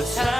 the sound.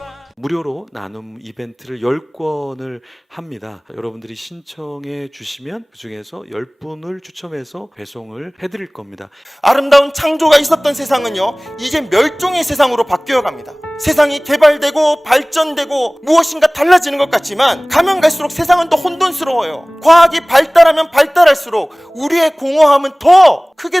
무료로 나눔 이벤트를 10건을 합니다. 여러분들이 신청해 주시면 그 중에서 10분을 추첨해서 배송을 해드릴 겁니다. 아름다운 창조가 있었던 세상은요, 이제 멸종의 세상으로 바뀌어 갑니다. 세상이 개발되고 발전되고 무엇인가 달라지는 것 같지만 가면 갈수록 세상은 더 혼돈스러워요. 과학이 발달하면 발달할수록 우리의 공허함은 더 크게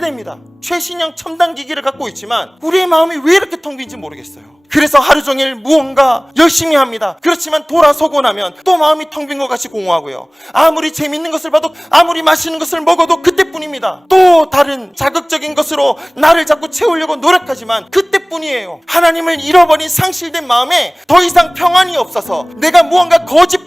됩니다. 최신형 첨단 기기를 갖고 있지만 우리의 마음이 왜 이렇게 텅 빈지 모르겠어요. 그래서 하루 종일 무언가 열심히 합니다. 그렇지만 돌아서고 나면 또 마음이 텅 빈 것 같이 공허하고요. 아무리 재밌는 것을 봐도 아무리 맛있는 것을 먹어도 그때뿐입니다. 또 다른 자극적인 것으로 나를 자꾸 채우려고 노력하지만 그때뿐이에요. 하나님을 잃어버린 상실된 마음에 더 이상 평안이 없어서 내가 무언가 거짓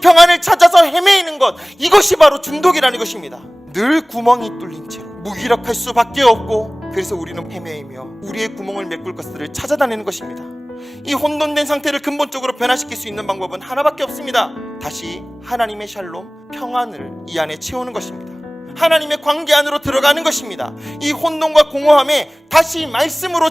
평안을 찾아서 헤매이는 것 이것이 바로 중독이라는 것입니다. 늘 구멍이 뚫린 채로 무기력할 수밖에 없고 그래서 우리는 헤매이며 우리의 구멍을 메꿀 것들을 찾아다니는 것입니다. 이 혼돈된 상태를 근본적으로 변화시킬 수 있는 방법은 하나밖에 없습니다. 다시 하나님의 샬롬, 평안을 이 안에 채우는 것입니다. 하나님의 관계 안으로 들어가는 것입니다. 이 혼돈과 공허함에 다시 말씀으로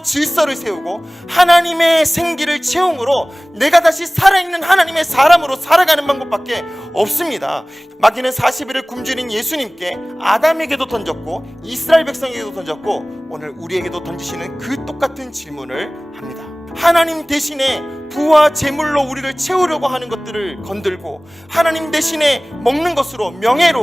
질서를 세우고 하나님의 생기를 채움으로 내가 다시 살아있는 하나님의 사람으로 살아가는 방법밖에 없습니다. 마귀는 40일을 굶주린 예수님께 아담에게도 던졌고 이스라엘 백성에게도 던졌고 오늘 우리에게도 던지시는 그 똑같은 질문을 합니다. 하나님 대신에 부와 재물로 우리를 채우려고 하는 것들을 건들고 하나님 대신에 먹는 것으로 명예로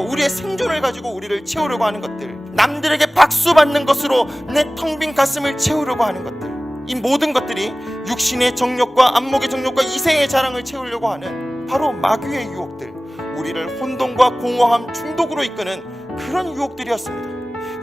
우리의 생존을 가지고 우리를 채우려고 하는 것들 남들에게 박수 받는 것으로 내 텅 빈 가슴을 채우려고 하는 것들 이 모든 것들이 육신의 정욕과 안목의 정욕과 이생의 자랑을 채우려고 하는 바로 마귀의 유혹들 우리를 혼돈과 공허함 중독으로 이끄는 그런 유혹들이었습니다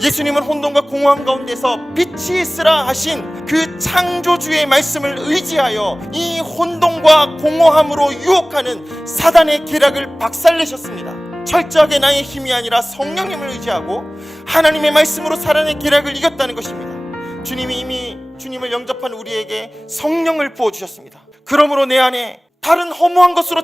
예수님은 혼돈과 공허함 가운데서 빛이 있으라 하신 그 창조주의 말씀을 의지하여 이 혼돈과 공허함으로 유혹하는 사단의 계략을 박살내셨습니다. 철저하게 나의 힘이 아니라 성령님을 의지하고 하나님의 말씀으로 사단의 계략을 이겼다는 것입니다. 주님이 이미 주님을 영접한 우리에게 성령을 부어 주셨습니다. 그러므로 내 안에 다른 허무한 것으로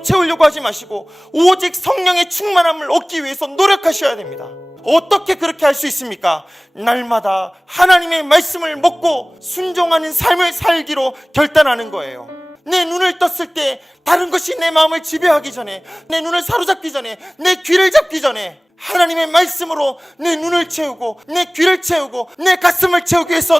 채우려고 하지 마시고 오직 성령의 충만함을 얻기 위해서 노력하셔야 됩니다. 어떻게 그렇게 할 수 있습니까? 날마다 하나님의 말씀을 먹고 순종하는 삶을 살기로 결단하는 거예요. 내 눈을 떴을 때 다른 것이 내 마음을 지배하기 전에 내 눈을 사로잡기 전에 내 귀를 잡기 전에 하나님의 말씀으로 내 눈을 채우고 내 귀를 채우고 내 가슴을 채우기 위해서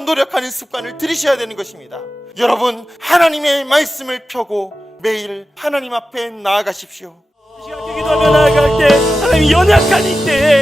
노력하는 습관을 들이셔야 되는 것입니다. 여러분 하나님의 말씀을 펴고 매일 하나님 앞에 나아가십시오. 시간 기도 하며 나아갈 때 하나님 연약한 이때에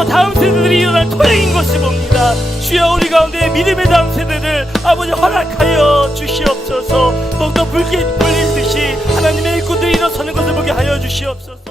더욱더 다음 세대들이 일어날 토양인 것을 봅니다 주여 우리 가운데 믿음의 다음 세대를 아버지 허락하여 주시옵소서. 더욱더 불길 불린 듯이 하나님의 일꾼들이 일어서는 것을 보게 하여 주시옵소서